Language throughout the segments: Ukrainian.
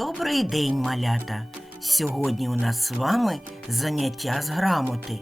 Добрий день, малята! Сьогодні у нас з вами заняття з грамоти.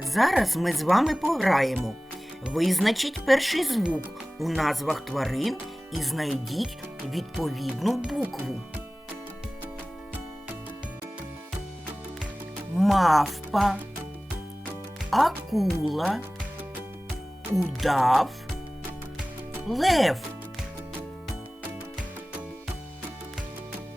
Зараз ми з вами пограємо. Визначіть перший звук у назвах тварин і знайдіть відповідну букву. Мавпа, акула, удав, лев.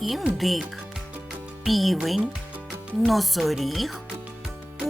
Індик, півень, носоріг,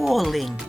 олень.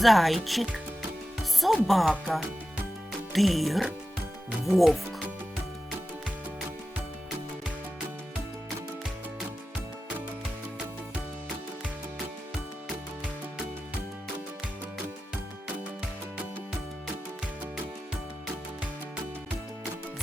Зайчик, собака, тигр, вовк.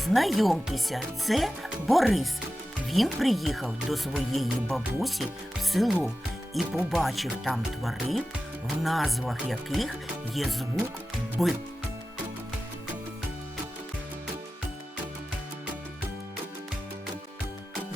Знайомтеся, це Борис. Він приїхав до своєї бабусі в село і побачив там тварин, в назвах яких є звук Б.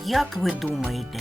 Як ви думаєте,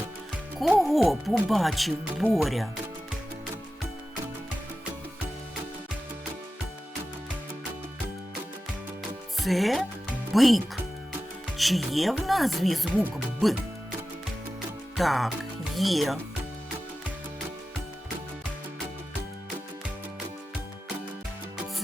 кого побачив Боря? Це бик. Чи є в назві звук Б? Так, є.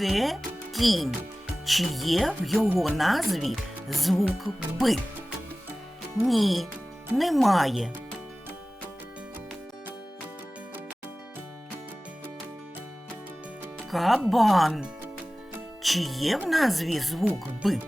Це кінь. Чи є в його назві звук Б? Ні, немає. Кабан. Чи є в назві звук Б?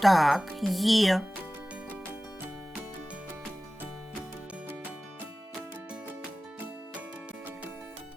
Так, є.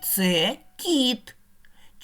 Це кіт.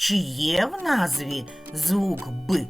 Чи є в назві звук Б?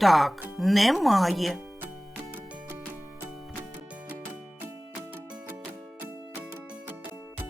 Так, немає.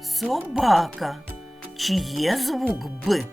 Собака. Чи є звук Б?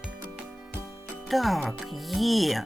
Так, є.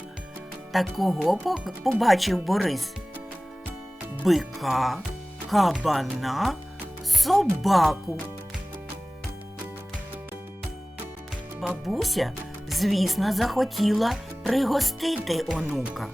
Та кого по- побачив Борис? Бика, кабана, собаку. Бабуся, звісно, захотіла пригостити онука,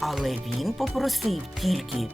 але він попросив тільки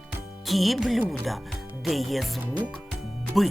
ті блюда, де є звук Б.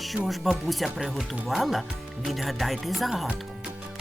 Що ж бабуся приготувала, відгадайте загадку.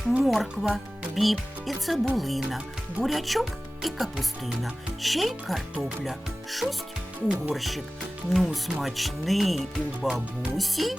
Морква, біб і цибулина, бурячок і капустина, ще й картопля, шусть у горщик. Ну, смачний у бабусі.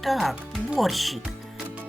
Так, борщик.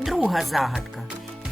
Друга загадка.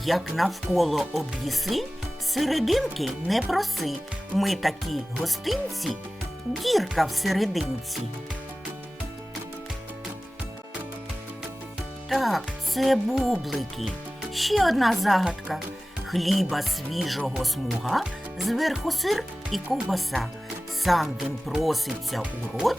Як навколо об'їси, серединки не проси. Ми такі гостинці, дірка в серединці. Так, це бублики. Ще одна загадка. Хліба свіжого смуга, зверху сир і ковбаса. Сам він проситься у рот,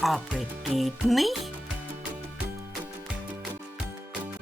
апетитний.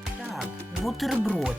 Так, бутерброд.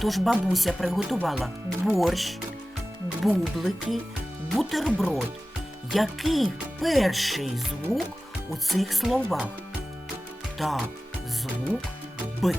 Тож бабуся приготувала борщ, бублики, бутерброд. Який перший звук у цих словах? Так, звук Б.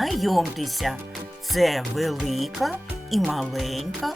Знайомтеся, це велика і маленька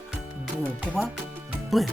буква Б.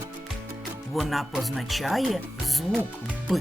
Вона позначає звук Б.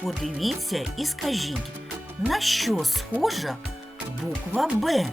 Подивіться і скажіть, на що схожа буква Б?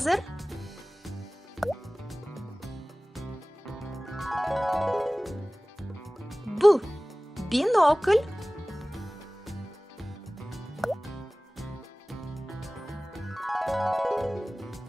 Бульдозер. Б. Бінокль.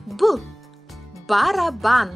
Б. Барабан.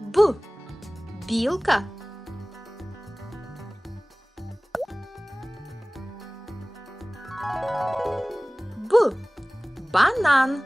Б. Білка. Банан.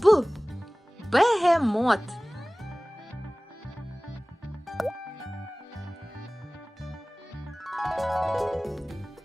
Б. Бегемот.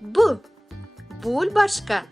Б. Бульбашка.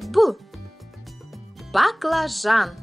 Б. Баклажан.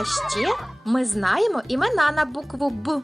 А ще ми знаємо імена на букву Б.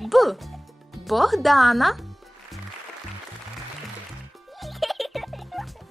Б. Богдана.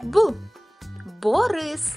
Б. Борис.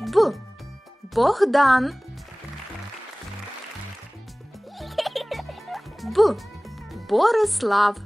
Б. Богдан. Б. Борислав.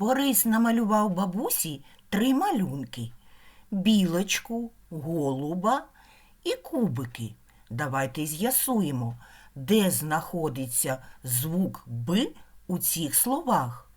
Борис намалював бабусі три малюнки білочку, голуба і кубики. Давайте з'ясуємо, де знаходиться звук Б у цих словах.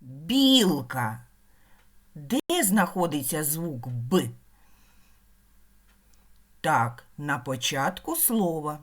Білка. Де знаходиться звук Б? Так, на початку слова.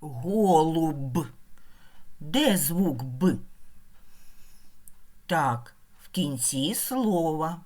Голуб. Де звук Б? Так, в кінці слова.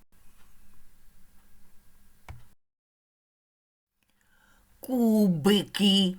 Кубики.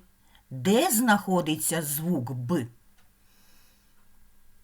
Де знаходиться звук Б?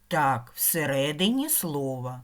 Так, всередині слова.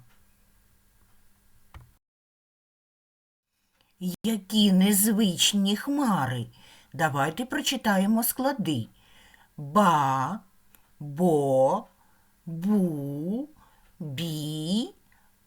Які незвичні хмари. Давайте прочитаємо склади. Ба, бо, бу, бі,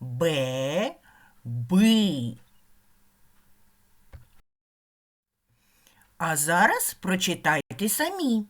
бе, би. А зараз прочитайте самі.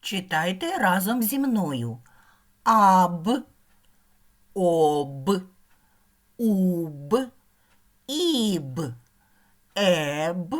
Читайте разом зі мною. Аб, об, уб, іб, еб,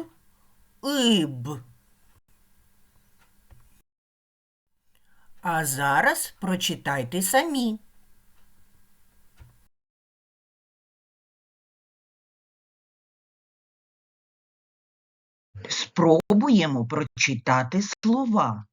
иб. А зараз прочитайте самі. Спробуємо прочитати слова.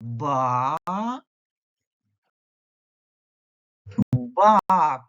Ба. Бак.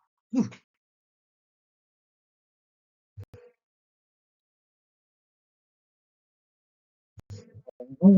Бу.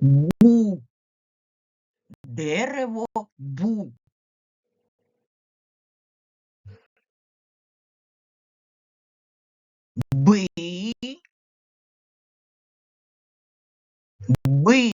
Бу. Дерево бу. Би. Бик.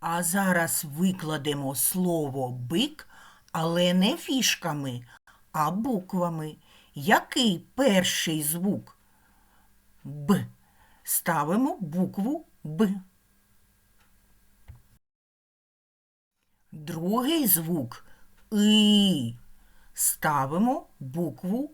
А зараз викладемо слово бик, але не фішками, а буквами. Який перший звук? Б. Ставимо букву Б. Другий звук И. Ставимо букву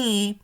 И.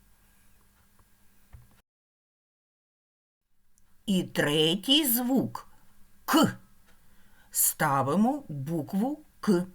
І третій звук К. Ставимо букву К.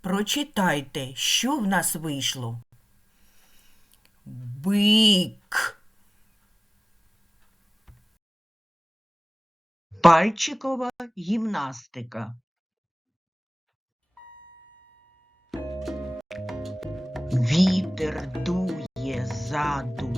Прочитайте, що в нас вийшло. Бик. Пальчикова гімнастика. Вітер дує, задуває,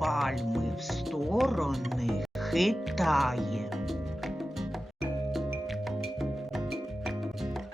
пальми в сторони хитає.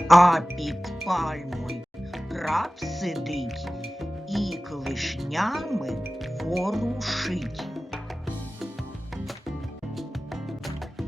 А під пальмою краб сидить і клешнями ворушить.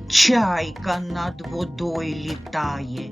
Чайка над водою літає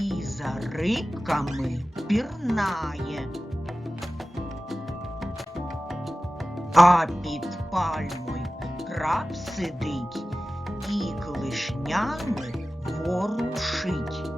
і за рибками пірнає. А під пальмою краб сидить і клешнями ворушить.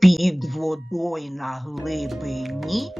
Під водою на глибині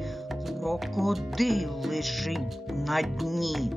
крокодил лежить на дні.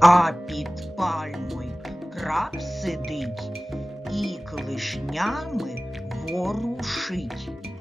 А під пальмою краб сидить і клешнями ворушить.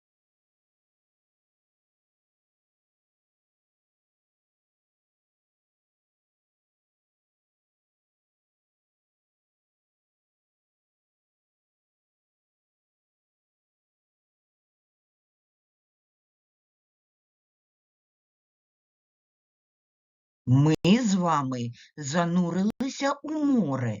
Ми з вами занурилися у море.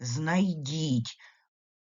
Знайдіть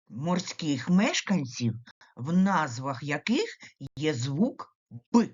морських мешканців, в назвах яких є звук Б.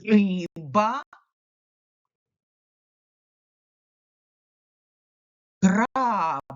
Риба, краб.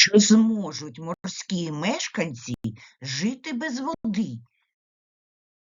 Чи зможуть морські мешканці жити без води?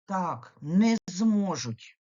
Так, не зможуть.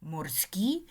Морські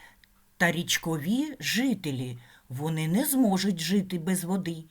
та річкові жителі, вони не зможуть жити без води.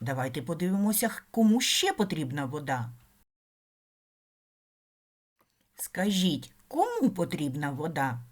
Давайте подивимося, кому ще потрібна вода. Скажіть, кому потрібна вода?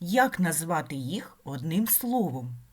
Як назвати їх одним словом?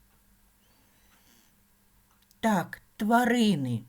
Так, тварини.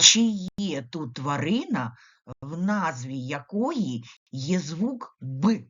Чи є тут тварина, в назві якої є звук Б?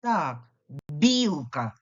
Так, білка.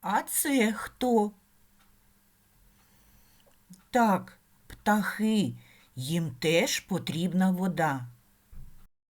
А це хто? Так, птахи. Їм теж потрібна вода.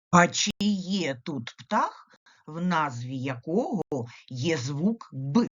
А чи є тут птах, в назві якого є звук Б?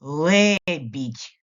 Лебідь.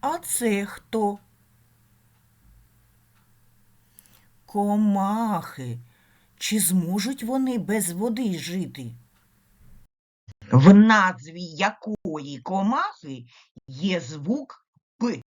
А це хто? Комахи. Чи зможуть вони без води жити? В назві якої комахи є звук П?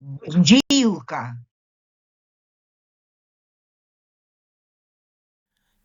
Бджілка.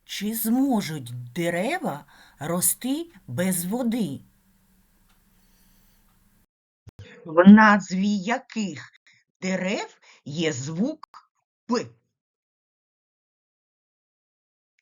Чи зможуть дерева рости без води? В назві яких дерев є звук П?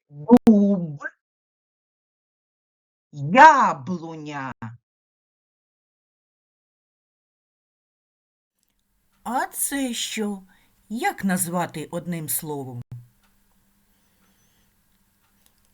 Дуб, яблуня. А це що? Як назвати одним словом?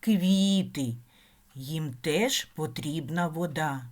Квіти. Їм теж потрібна вода.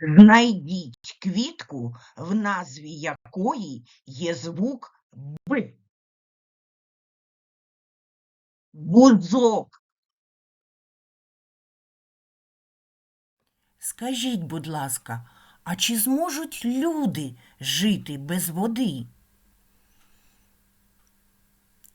Знайдіть квітку, в назві якої є звук Б. Бузок. Скажіть, будь ласка, а чи зможуть люди жити без води?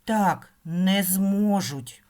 Так, не зможуть.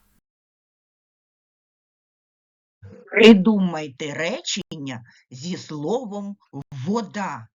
Придумайте речення зі словом вода.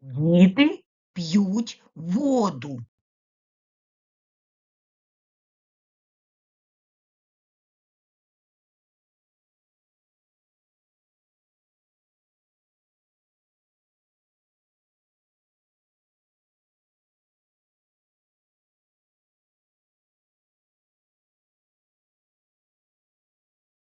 Діти п'ють воду.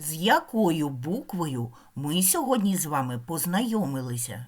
З якою буквою ми сьогодні з вами познайомилися?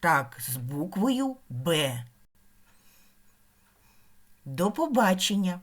Так, з буквою Б. До побачення!